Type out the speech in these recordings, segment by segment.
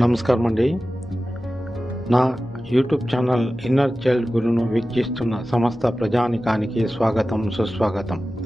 నమస్కారం అండి. నా యూట్యూబ్ ఛానల్ ఇన్నర్ చైల్డ్ గురును వీక్షిస్తున్న సమస్త ప్రజానికానికి స్వాగతం సుస్వాగతం.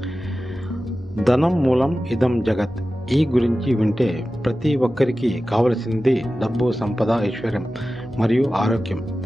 ధనం మూలం ఇదం జగత్. ఈ గురించి వింటే ప్రతి ఒక్కరికి కావలసింది డబ్బు సంపద ఐశ్వర్యం మరియు ఆరోగ్యం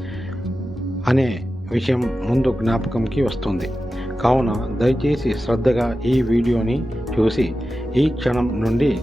అనే విషయం ముందు జ్ఞాపకంకి వస్తుంది. కావున దయచేసి శ్రద్ధగా ఈ వీడియోని చూసి ఈ క్షణం నుండి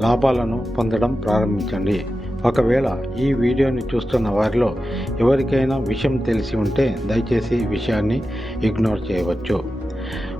లాభాలను పొందడం ప్రారంభించండి. ఒకవేళ ఈ వీడియోని చూస్తున్న వారిలో ఎవరికైనా విషయం తెలిసి ఉంటే దయచేసి విషయాన్ని ఇగ్నోర్ చేయవచ్చు.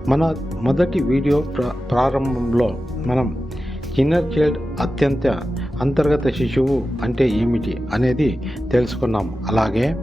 మన మొదటి వీడియో ప్ర ప్రారంభంలో మనం ఇన్నర్ చైల్డ్ అత్యంత అంతర్గత శిశువు అంటే ఏమిటి అనేది తెలుసుకున్నాం. అలాగే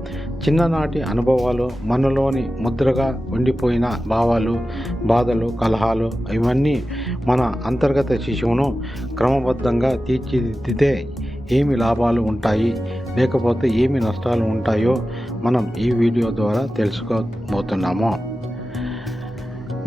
చిన్ననాటి అనుభవాలు మనలోని ముద్రగా ఉండిపోయిన భావాలు బాధలు కలహాలు ఇవన్నీ మన అంతర్గత శిశువును క్రమబద్ధంగా తీర్చిదిద్దితే ఏమి లాభాలు ఉంటాయి లేకపోతే ఏమి నష్టాలు ఉంటాయో మనం ఈ వీడియో ద్వారా తెలుసుకోబోతున్నాము.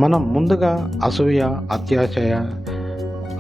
మనం ముందుగా అసూయ అత్యాశయ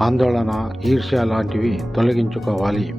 ఆందోళన ఈర్ష్య లాంటివి తొలగించుకోవాలి.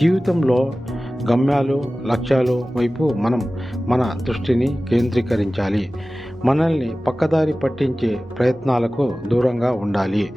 జీవితంలో గమ్యాలు లక్ష్యాలు వైపు మనం మన దృష్టిని కేంద్రీకరించాలి. మనల్ని పక్కదారి పట్టించే ప్రయత్నాలకు దూరంగా ఉండాలి.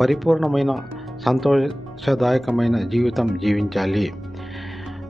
పరిపూర్ణమైన సంతోషదాయకమైన జీవితం జీవించాలి.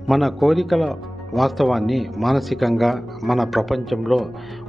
మన కోరికల వాస్తవాన్ని మానసికంగా మన ప్రపంచంలో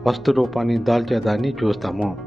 వస్తు రూపాన్ని దాల్చేదాన్ని చూస్తాము.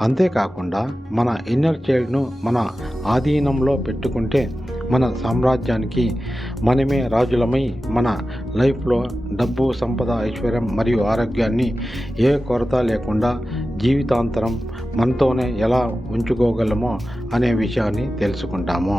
అంతేకాకుండా మన ఇన్నర్ చైల్డ్ను మన ఆధీనంలో పెట్టుకుంటే మన సామ్రాజ్యానికి మనమే రాజులమై మన లైఫ్లో డబ్బు సంపద ఐశ్వర్యం మరియు ఆరోగ్యాన్ని ఏ కొరత లేకుండా జీవితాంతరం మనతోనే ఎలా ఉంచుకోగలమో అనే విషయాన్ని తెలుసుకుంటాము.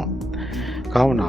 కావున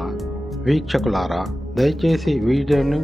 వీక్షకులారా దయచేసి వీడియోను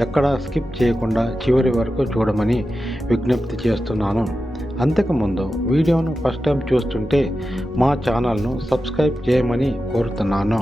ఎక్కడా స్కిప్ చేయకుండా చివరి వరకు చూడమని విజ్ఞప్తి చేస్తున్నాను. అంతకుముందు వీడియోను ఫస్ట్ టైం చూస్తుంటే మా ఛానల్ను సబ్స్క్రైబ్ చేయమని కోరుతున్నాను.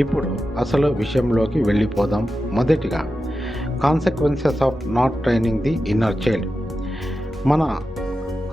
ఇప్పుడు అసలు విషయంలోకి వెళ్ళిపోదాం. మొదటిగా consequences of not training the inner child మన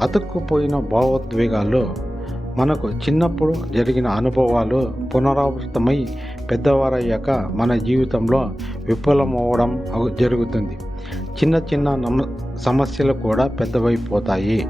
అతుక్కుపోయిన భావోద్వేగాలు మనకు చిన్నప్పుడు జరిగిన అనుభవాలు పునరావృతమై పెద్దవారయ్యాక మన జీవితంలో విఫలమవ్వడం జరుగుతుంది. చిన్న చిన్న నమ సమస్యలు కూడా పెద్దవైపోతాయి.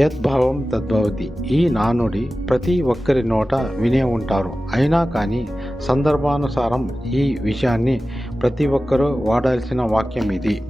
యద్భావం తద్భవతి. ఈ నానుడి ప్రతి ఒక్కరి నోట వినే ఉంటారు. అయినా కానీ సందర్భానుసారం ఈ విషయాన్ని ప్రతి ఒక్కరూ వాడాల్సిన వాక్యం ఇది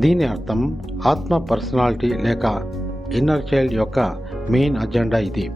దీని అర్థం ఆత్మ పర్సనాలిటీ లేక ఇన్నర్ చైల్డ్ యొక్క మెయిన్ అజెండా ఇది.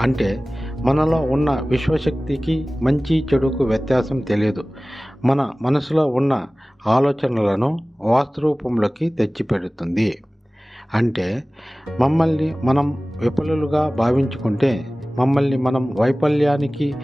అంటే మనలో ఉన్న విశ్వశక్తికి మంచి చెడుకు వ్యత్యాసం తెలియదు. మన మనసులో ఉన్న ఆలోచనలను వాస్తరూపంలోకి తెచ్చిపెడుతుంది. అంటే మమ్మల్ని మనం విఫలులుగా భావించుకుంటే మమ్మల్ని మనం వైఫల్యానికి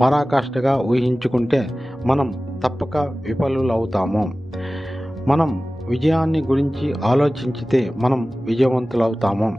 పరాకాష్ఠగా ఊహించుకుంటే మనం తప్పక విఫలులవుతాము. మనం విజయాన్ని గురించి ఆలోచించితే మనం విజయవంతులవుతాము.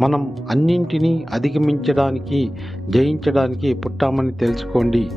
మనం అన్నింటినీ అధిగమించడానికి జయించడానికి పుట్టామని తెలుసుకోండి.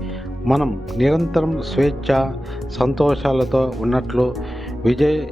మనం నిరంతరం స్వేచ్ఛ సంతోషాలతో ఉన్నట్లు విజయ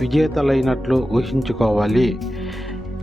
విజేతలైనట్లు ఊహించుకోవాలి.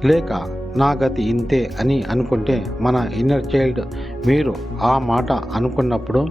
లేక నా గతి ఇంతే అని అనుకుంటే మన ఇన్నర్ చైల్డ్ మీరు ఆ మాట అనుకున్నప్పుడు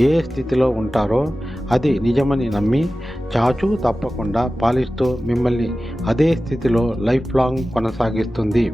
ఏ స్థితిలో ఉంటారో అది నిజమని నమ్మి చాచూ తప్పకుండా పాలిస్తూ మిమ్మల్ని అదే స్థితిలో లైఫ్ లాంగ్ కొనసాగిస్తుంది.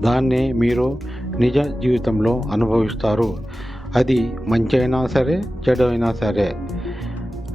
దాన్నే మీరు నిజ జీవితంలో అనుభవిస్తారు. అది మంచి అయినా సరే చెడు అయినా సరే.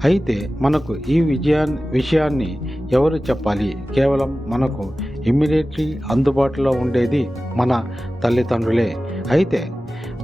అయితే మనకు ఈ విజయా విషయాన్ని ఎవరు చెప్పాలి? కేవలం మనకు ఇమ్మీడియట్లీ అందుబాటులో ఉండేది మన తల్లిదండ్రులే. అయితే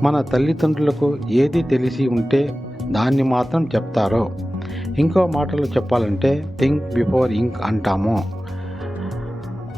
మన తల్లిదండ్రులకు ఏది తెలిసి ఉంటే దాన్ని మాత్రం చెప్తారు? ఇంకో మాటలు చెప్పాలంటే థింక్ బిఫోర్ ఇంక్ అంటాము.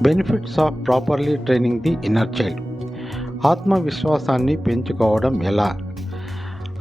Benefits of properly training the inner child. ఆత్మవిశ్వాసాన్ని పెంచుకోవడం ఎలా?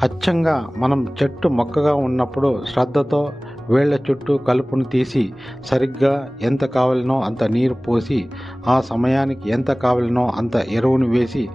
అచ్చంగా మనం చెట్టు మొక్కగా ఉన్నప్పుడు శ్రద్ధతో వేళ్ళ చుట్టూ కలుపును తీసి సరిగ్గా ఎంత కావాలనో అంత నీరు పోసి ఆ సమయానికి ఎంత కావాలనో అంత ఎరువును వేసి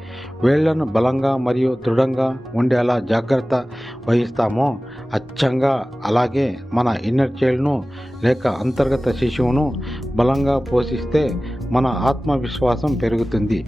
వేళ్ళను బలంగా మరియు దృఢంగా ఉండేలా జాగ్రత్త వహిస్తామో అచ్చంగా అలాగే మన ఇన్నర్ చైల్డ్ను లేక అంతర్గత శిశువును బలంగా పోషిస్తే మన ఆత్మవిశ్వాసం పెరుగుతుంది.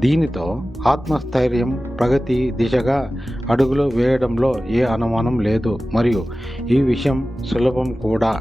దీనితో ఆత్మస్థైర్యం ప్రగతి దిశగా అడుగులు వేయడంలో ఏ అనుమానం లేదు. మరియు ఈ విషయం సులభం కూడా.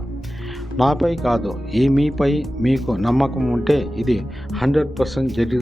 నాపై కాదు ఈ మీపై మీకు నమ్మకం ఉంటే ఇది హండ్రెడ్ పర్సెంట్ జరి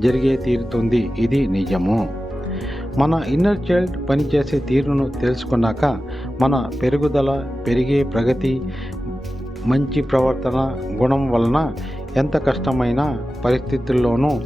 జరిగే తీరుతుంది. ఇది నిజము. మన ఇన్నర్ చైల్డ్ పనిచేసే తీరును తెలుసుకున్నాక మన పెరుగుదల పెరిగే ప్రగతి మంచి ప్రవర్తన గుణం వలన ఎంత కష్టమైన పరిస్థితుల్లోనూ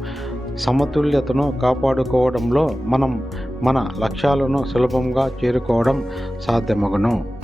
సమతుల్యతను కాపాడుకోవడంలో మనం మన లక్ష్యాలను సులభంగా చేరుకోవడం సాధ్యమగును.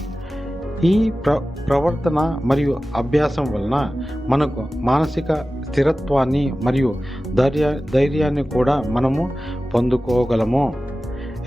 ఈ ప్ర ప్రవర్తన మరియు అభ్యాసం వలన మనకు మానసిక స్థిరత్వాన్ని మరియు ధైర్య ధైర్యాన్ని కూడా మనము పొందుకోగలము.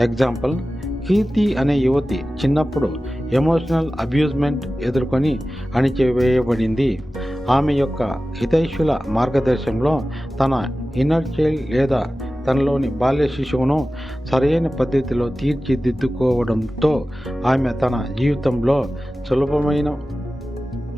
ఎగ్జాంపుల్ కీర్తి అనే యువతి చిన్నప్పుడు ఎమోషనల్ అబ్యూజ్మెంట్ ఎదుర్కొని అణిచివేయబడింది. ఆమె యొక్క హితైషుల మార్గదర్శనంలో తన ఇన్నర్ చైల్డ్ లేదా తనలోని బాల్య శిశువును సరైన పద్ధతిలో తీర్చిదిద్దుకోవడంతో ఆమె తన జీవితంలో సులభమైన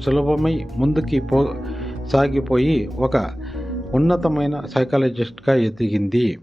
సులభమై ముందుకి పో సాగిపోయి ఒక ఉన్నతమైన సైకాలజిస్ట్గా ఎదిగింది.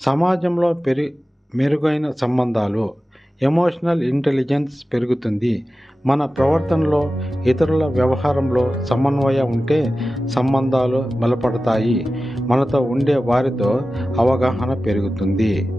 సమాజంలో పెరి మెరుగైన సంబంధాలు ఎమోషనల్ ఇంటెలిజెన్స్ పెరుగుతుంది. మన ప్రవర్తనలో ఇతరుల వ్యవహారంలో సమన్వయం ఉంటే సంబంధాలు బలపడతాయి. మనతో ఉండే వారితో అవగాహన పెరుగుతుంది.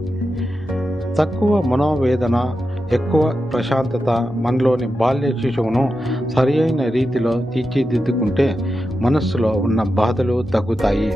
తక్కువ మనోవేదన ఎక్కువ ప్రశాంతత మనలోని బాల్య శిశువును సరియైన రీతిలో తీర్చిదిద్దుకుంటే మనస్సులో ఉన్న బాధలు తగ్గుతాయి.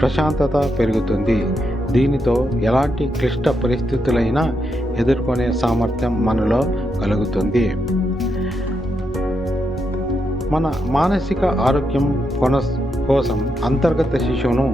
ప్రశాంతత పెరుగుతుంది. దీనితో ఎలాంటి క్లిష్ట పరిస్థితులైనా ఎదుర్కొనే సామర్థ్యం మనలో కలుగుతుంది. మన మానసిక ఆరోగ్యం కొన కోసం అంతర్గత శిశువును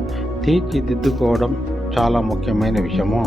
తీర్చిదిద్దుకోవడం చాలా ముఖ్యమైన విషయము.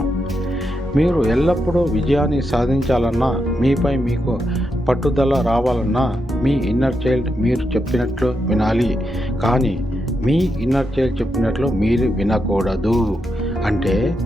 మీరు ఎల్లప్పుడూ విజయాన్ని సాధించాలన్నా మీపై మీకు పట్టుదల రావాలన్నా మీ ఇన్నర్ చైల్డ్ మీరు చెప్పినట్లు వినాలి. కానీ మీ ఇన్నర్ చైల్డ్ చెప్పినట్లు మీరు వినకూడదు. అంటే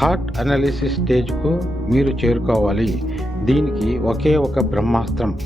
థాట్ అనాలిసిస్ స్టేజ్కు మీరు చేరుకోవాలి. దీనికి ఒకే ఒక బ్రహ్మాస్త్రం.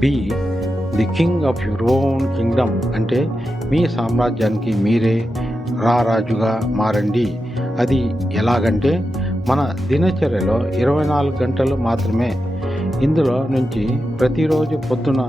Be the king of your own kingdom అంటే మీ సామ్రాజ్యానికి మీరే రారాజుగా మారండి. అది ఎలాగంటే మన దినచర్యలో ఇరవై నాలుగు గంటలు మాత్రమే ఇందులో నుంచి ప్రతిరోజు పొద్దున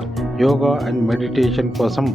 యోగా అండ్ మెడిటేషన్ కోసం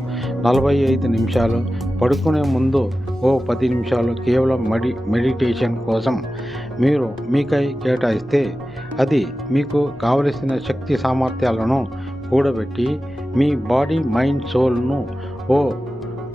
నలభై ఐదు నిమిషాలు పడుకునే ముందు ఓ పది నిమిషాలు కేవలం మెడి మెడిటేషన్ కోసం మీరు మీకై కేటాయిస్తే అది మీకు కావలసిన శక్తి సామర్థ్యాలను కూడబెట్టి మీ బాడీ మైండ్ సోల్ను ఓ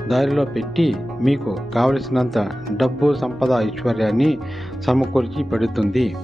దారిలో పెట్టి మీకు కావలసినంత డబ్బు సంపద ఐశ్వర్యాన్ని సమకూర్చి పెడుతుంది.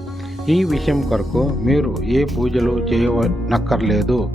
ఈ విషయం కొరకు మీరు ఏ పూజలు చేయనక్కర్లేదు.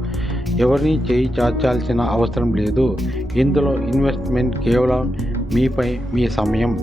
ఎవరిని చేయి చాచాల్సిన అవసరం లేదు. ఇందులో ఇన్వెస్ట్మెంట్ కేవలం మీపై మీ సమయం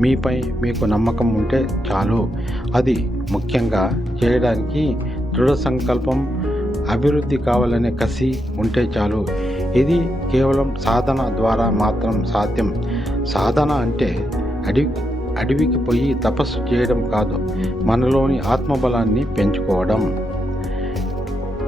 మీపై మీకు నమ్మకం ఉంటే చాలు. అది ముఖ్యంగా చేయడానికి దృఢ సంకల్పం అభివృద్ధి కావాలనే కసి ఉంటే చాలు. ఇది కేవలం సాధన ద్వారా మాత్రం సాధ్యం. సాధన అంటే అడి అడవికి పోయి తపస్సు చేయడం కాదు మనలోని ఆత్మబలాన్ని పెంచుకోవడం.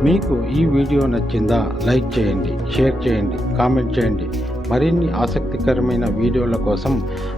మీకు ఈ వీడియో నచ్చిందా లైక్ చేయండి షేర్ చేయండి కామెంట్ చేయండి. మరిన్ని ఆసక్తికరమైన వీడియోల కోసం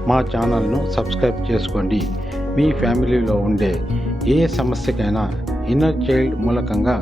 మా ఛానల్ను సబ్స్క్రైబ్ చేసుకోండి. మీ ఫ్యామిలీలో ఉండే ఏ సమస్యకైనా ఇన్నర్ చైల్డ్ మూలకంగా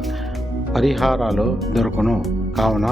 పరిహారాలు దొరకను. కావున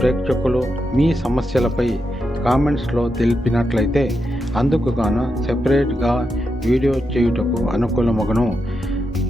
ప్రేక్షకులు మీ సమస్యలపై కామెంట్స్లో తెలిపినట్లయితే అందుకు గాను సెపరేట్గా వీడియో చేయుటకు అనుకూలమగును.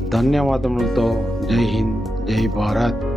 ధన్యవాదములతో జై హింద్ జై భారత్.